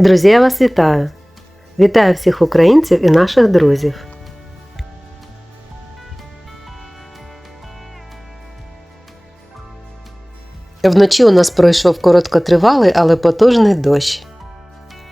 Друзі, я вас вітаю! Вітаю всіх українців і наших друзів. Вночі у нас пройшов короткотривалий, але потужний дощ.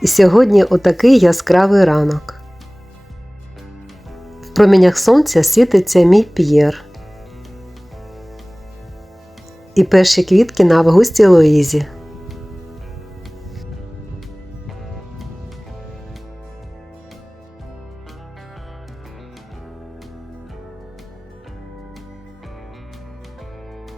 І сьогодні отакий яскравий ранок. В промінях сонця світиться мій п'єр. І перші квітки на Августі Луїзі.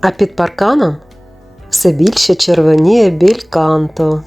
А під парканом все більше червоніє більканто.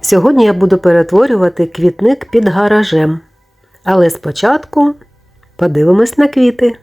Сьогодні я буду перетворювати квітник під гаражем. Але спочатку подивимось на квіти.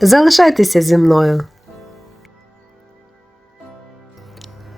Залишайтеся зі мною.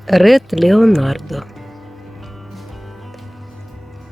Ред Леонардо.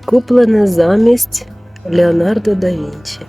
Куплене замість Леонардо да Вінчі.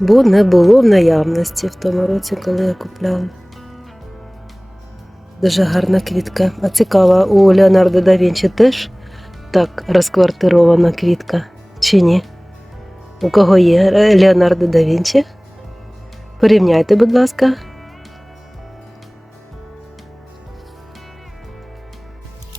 Бо не було в наявності в тому році, коли я купляла. Дуже гарна квітка. А цікава, у Леонардо да Вінчі теж так розквартирована квітка чи ні? У кого є Леонардо да Вінчі? Порівняйте, будь ласка.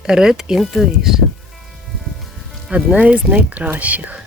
Red Intuition. Одна із найкращих.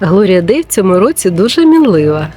Глорія Дей в цьому році дуже мінлива.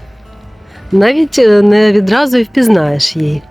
Навіть е, не відразу й впізнаєш її.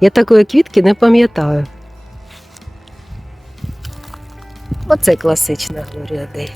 Я такої квітки не пам'ятаю. Оце класична Глорія Дей.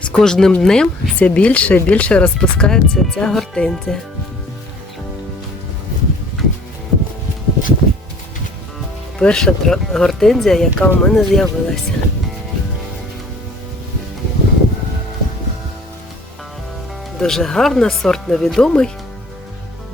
З кожним днем все більше і більше розпускається ця гортензія. Перша гортензія, яка у мене з'явилася. Дуже гарна, сорт невідомий,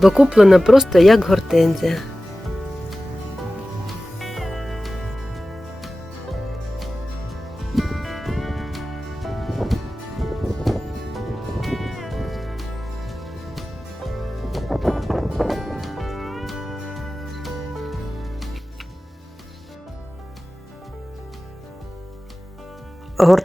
бо куплена просто як гортензія.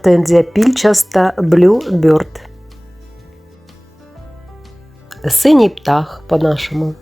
Гортензія пільчаста Bluebird. Синій птах по-нашому.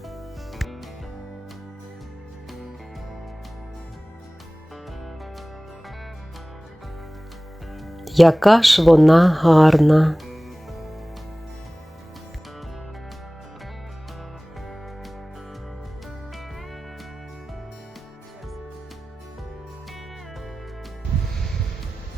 Яка ж вона гарна.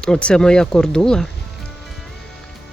Оце моя кордула.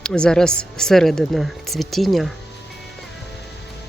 Зараз середина цвітіння.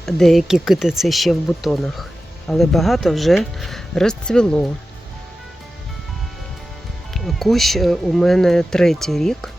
Деякі китиці ще в бутонах, але багато вже розцвіло. Кущ е, у мене третій рік,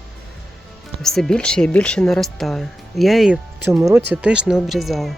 все більше і більше наростає. Я її в цьому році теж не обрізала.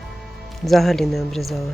Взагалі не обрізала.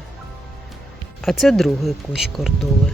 А це другий кущ кордули.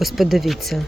Ось подивіться,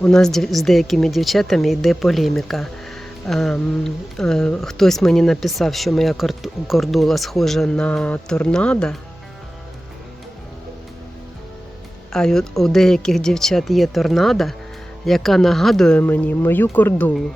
у нас з деякими дівчатами йде полеміка. Ем, е, Хтось мені написав, що моя кор- кордула схожа на торнадо. А у деяких дівчат є торнадо, яка нагадує мені мою кордулу.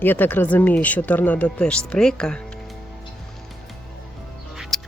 Я так розумію, що торнадо теж спрейка.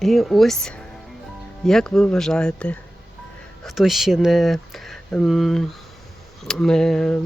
І ось, як ви вважаєте, хто ще не, ем, не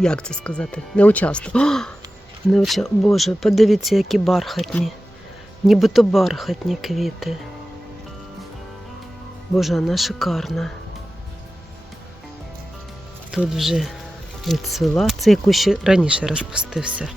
як це сказати, не участвував. Не уча... Боже, подивіться, які бархатні. Нібито бархатні квіти. Боже, вона шикарна. Тут вже відцвіла. Цей кущ раніше розпустився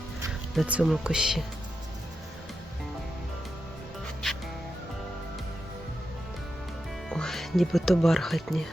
на цьому кущі. Ой, нібито бархатні.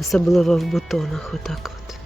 Особливо в бутонах, отак от.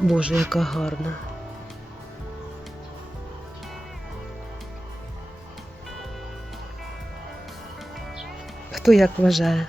Боже, яка гарна. Хто як вважає?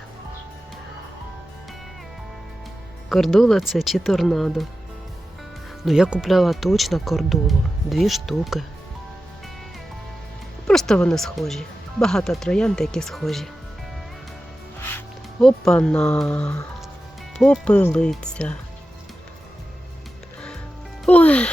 Кордула це чи торнадо? Ну, я купляла точно кордулу. Дві штуки. Просто вони схожі. Багато троянд, які схожі. Опана. Попелиця. Ой.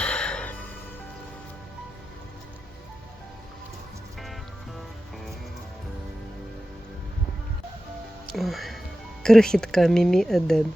Крихітка Мімі Еден.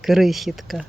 Крихітка.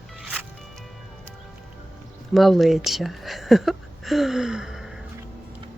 Малеча.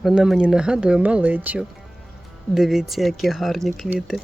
Вона мені нагадує малечу. Дивіться, які гарні квіти.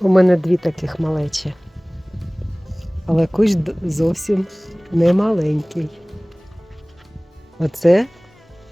У мене дві таких малечі. Але кущ зовсім не маленький. Оце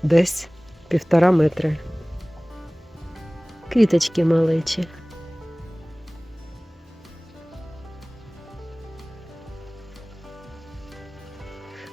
десь півтора метри. Квіточки малечі.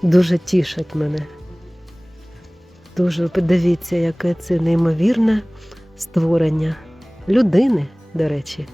Дуже тішать мене. Дуже подивіться, яке це неймовірне створення людини, до речі.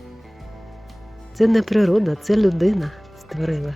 Це не природа, це людина створила.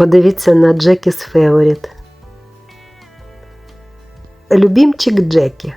Подивіться на Джекіс Феворіт. Любімчик Джекі.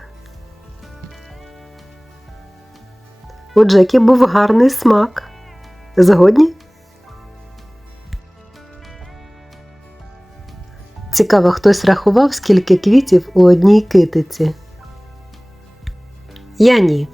У Джекі був гарний смак. Згодні? Цікаво, хтось рахував, скільки квітів у одній китиці. Я ні.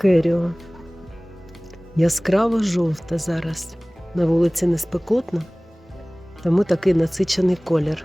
Керіо. Яскраво жовта зараз. На вулиці не спекотно, тому такий насичений колір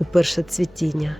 у перше цвітіння.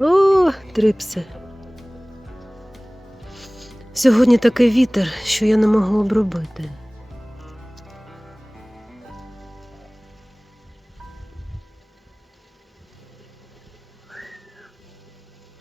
О, трипси. Сьогодні такий вітер, що я не можу обробити.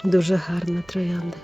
Дуже гарна троянда.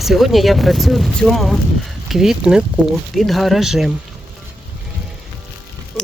Сьогодні я працюю в цьому квітнику під гаражем.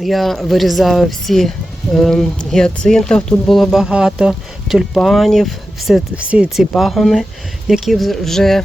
Я вирізаю всі е, гіацинтів, тут було багато, тюльпанів, все, всі ці пагони, які вже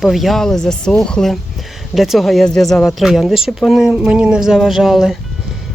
пов'яли, засохли. Для цього я зв'язала троянди, щоб вони мені не заважали.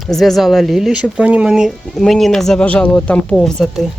Зв'язала лілії, щоб вони мені, мені не заважало там повзати.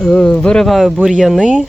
Е, Вириваю бур'яни,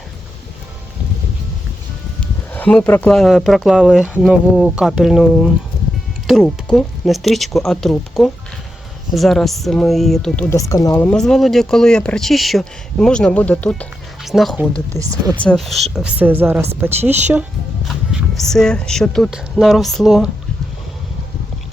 ми прокла- проклали нову капельну трубку, не стрічку, а трубку. Зараз ми її тут удосконалимо з Володя, коли я прочищу, і можна буде тут знаходитись. Оце все зараз почищу, все, що тут наросло.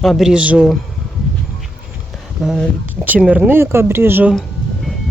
Обріжу е, чимерник, обріжу,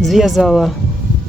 зв'язала,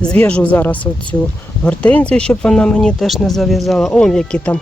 зв'яжу зараз оцю гортензію, щоб вона мені теж не зав'язала. Он які там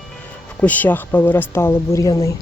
в кущах повиростали бур'яни.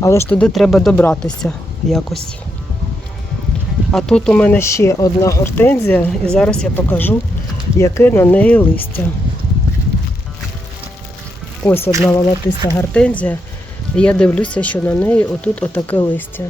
Але ж туди треба добратися якось. А тут у мене ще одна гортензія, і зараз я покажу, яке на неї листя. Ось одна волотиста гортензія. І я дивлюся, що на неї отут отаке листя.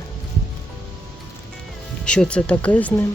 Що це таке з ним?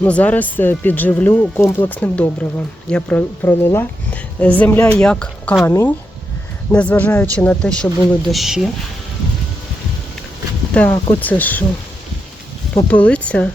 Ну, зараз е, підживлю комплексним добривом. Я пролила. Е, Земля як камінь, незважаючи на те, що були дощі. Так, оце що? Попелиця?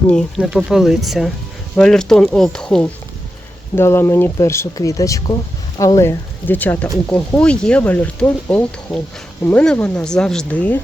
Ні, не попелиця. Валертон Олд Холл. дала мені першу квіточку. Але, дівчата, у кого є Валертон Old Hall? У мене вона завжди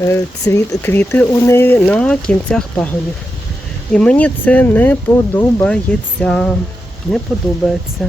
е, цвіт, квіти у неї на кінцях пагонів. І мені це не подобається. Не подобається.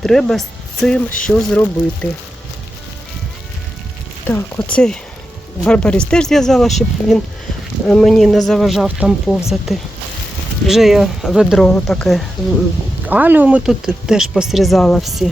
Треба з цим що зробити. Так, оцей Барбаріс теж зв'язала, щоб він е, мені не заважав там повзати. Вже я ведро таке аліуми тут теж посрізала всі.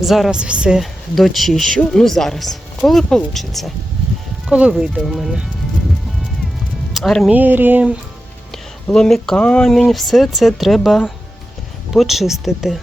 Зараз все дочищу. Ну зараз, коли вийде, коли вийде у мене. Армерії, ломікамінь, все це треба почистити.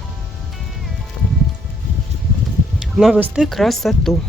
Навести красоту.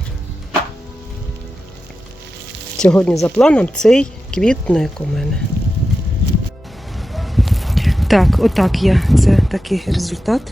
Сьогодні за планом цей квітник у мене. Так, отак я. Це такий результат.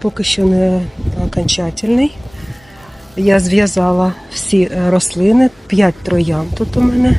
Поки що не окончательний. Я зв'язала всі е, рослини, 5 троян тут у мене,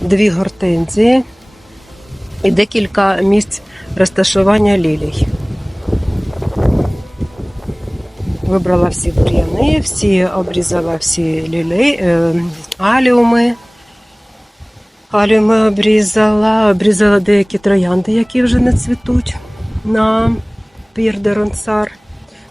дві гортензії і декілька місць розташування лілій. Вибрала всі бур'яни, всі обрізала всі лілей, аліуми. Аліуми обрізала, обрізала деякі троянди, які вже не цвітуть на Пір де Ронсар.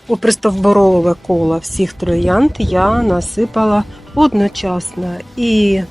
У пристовборове коло всіх троянд я насипала одночасно і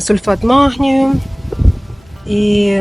сульфат магнію, і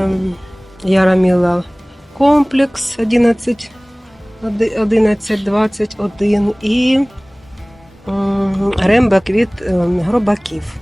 яраміла комплекс 11 11-21 і м, рембаквіт ем, гробаків.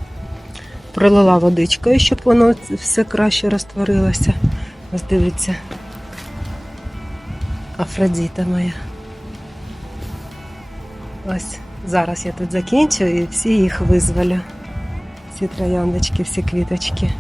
Пролила водичкою, щоб воно все краще розтворилося. Ось дивіться. Афродіта моя. Ось зараз я тут закінчу і всі їх визволю. Всі трояндочки, всі квіточки.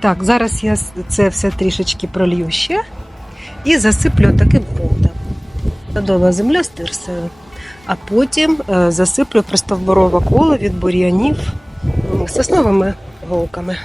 Так, зараз я це все трішечки пролью ще і засиплю таким. Садова земля з. А потім е, засиплю пристовборове коло від бур'янів сосновими голками.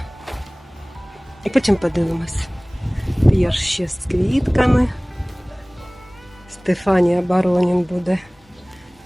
І потім подивимось. П'єр ще з квітками. Стефанія Баронін буде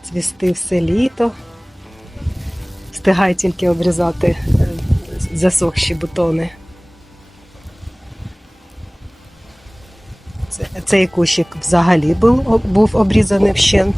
цвісти все літо. Встигай тільки обрізати е, засохші бутони. Цей кущик взагалі був, був обрізаний вщент.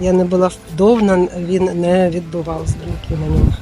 Я не була вдовна, він не відбував збринки на ньому.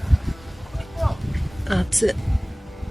А це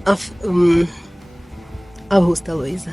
Аф, Августа Луїза.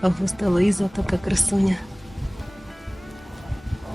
Августа Луїза така красуня.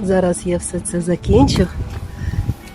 Зараз я все це закінчу.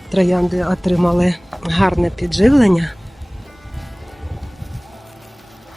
Троянди отримали гарне підживлення.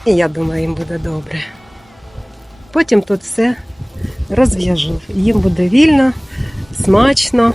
І я думаю, їм буде добре. Потім тут все розв'яжу. Їм буде вільно, смачно.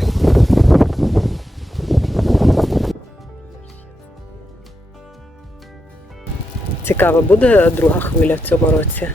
Цікаво, буде друга хвиля в цьому році.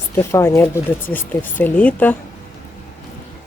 Стефанія буде цвісти все літо.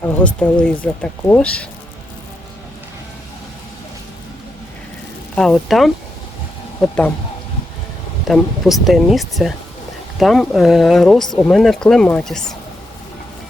Августа Луїза також. А от там, от там, пусте місце, там е, рос у мене клематіс.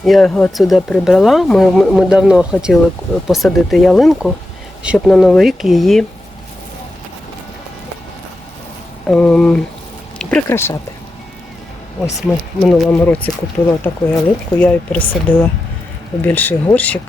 Я його отсюди прибрала. Ми, ми давно хотіли посадити ялинку, щоб на Новий рік її ем, прикрашати. Ось ми в минулому році купили таку ялинку, я її пересадила у більший горщик.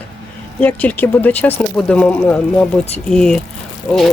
Як тільки буде час, не будемо, мабуть, і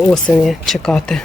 осені чекати.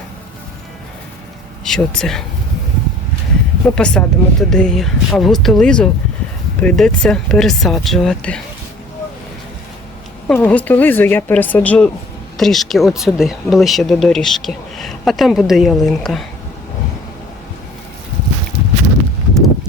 Що це? Ми посадимо туди її. Августу лизу прийдеться пересаджувати. Ну, Августу лизу я пересаджу трішки от сюди, ближче до доріжки. А там буде ялинка.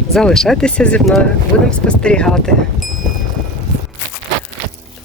Залишайтеся зі мною, будемо спостерігати.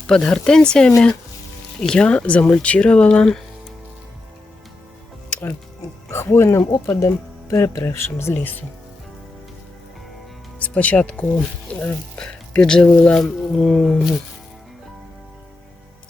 Під гортензіями я замульчувала хвойним опадом, перепревшим з лісу. Спочатку е, підживила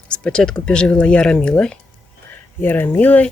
спочатку підживила ярамілой, ярамілой,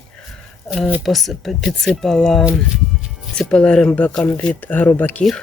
Е, пос- п- Підсипала від горобаків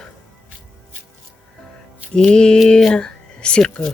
і сіркою,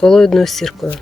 колоїдною сіркою.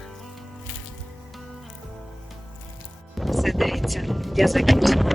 Все дивіться, я закінчила.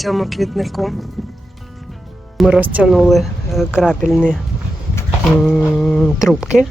Цьому квітнику ми розтягнули е, крапельні трубки.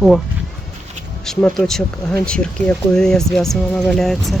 О, шматочок ганчірки, якою я зв'язувала, валяється.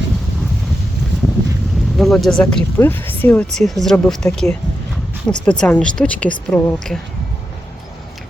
Володя закріпив всі оці, зробив такі ну, спеціальні штучки з проволоки.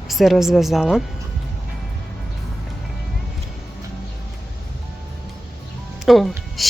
Все розв'язала.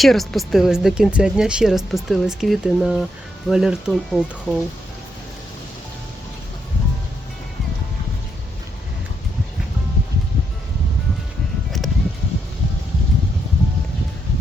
Ще розпустились до кінця дня, ще розпустились квіти на Валертон Олд Холл.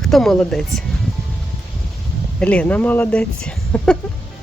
Хто молодець? Лена молодець.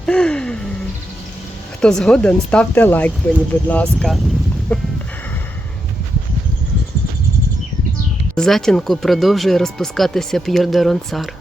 Хто згоден, ставте лайк мені, будь ласка. Затінку продовжує розпускатися П'єр де Ронцар.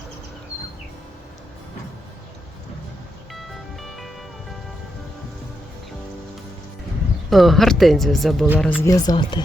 О, гортензію забула розв'язати.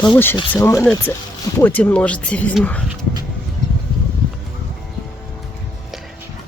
Получиться, у мене це потім ножиці візьму.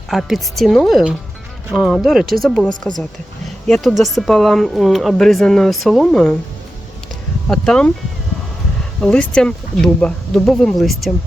А під стіною, а, до речі, забула сказати. Я тут засипала обрізаною соломою, а там листям дуба, дубовим листям.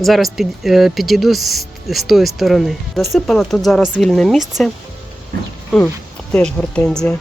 Зараз під, е, підійду з, з тої сторони. Засипала тут зараз вільне місце. М, теж гортензія.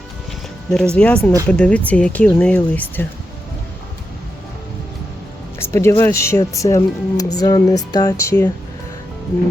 Не розв'язана, подивіться, які в неї листя. Сподіваюсь, що це за нестачі,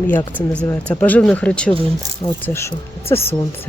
як це називається, поживних речовин. Оце що? Це сонце.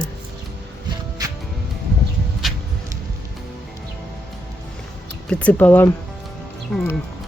Підсипала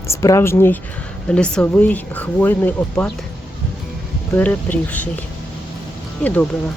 справжній лісовий хвойний опад, перепрівший. І добрива.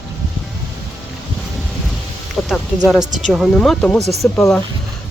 Отак, тут зараз нічого нема, тому засипала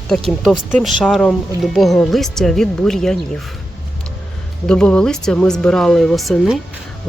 таким товстим шаром дубового листя від бур'янів. Дубове листя ми збирали восени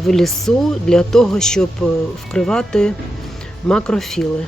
в лісу для того, щоб е, вкривати макрофіли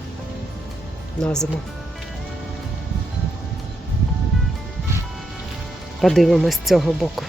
на зиму. Подивимось з цього боку.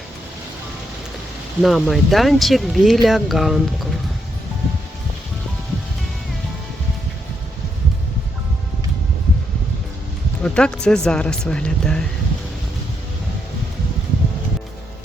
На майданчик біля ганку. Отак це зараз виглядає.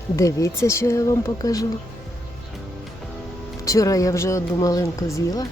Дивіться, що я вам покажу. Вчора я вже одну малинку з'їла,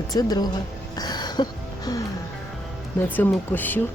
а це друга. На цьому кущу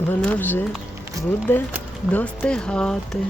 вона вже буде достигати.